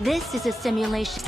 This is a simulation.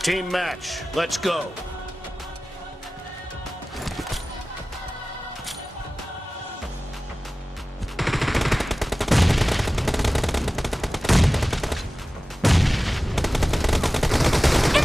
Team match, let's go.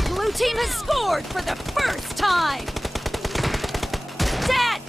Blue team has scored for the first time! Dead!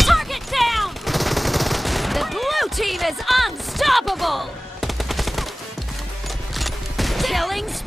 Target down! The blue team is unstoppable!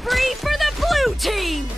Spree for the blue team!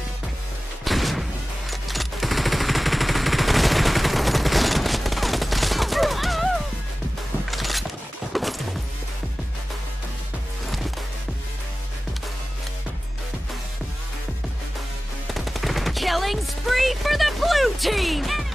Killing spree for the blue team!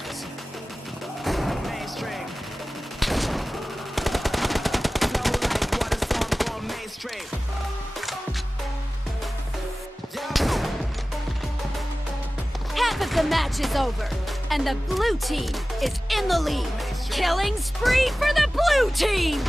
the match is over, and the blue team is in the lead. Killing spree for the blue team!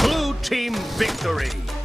Blue team victory.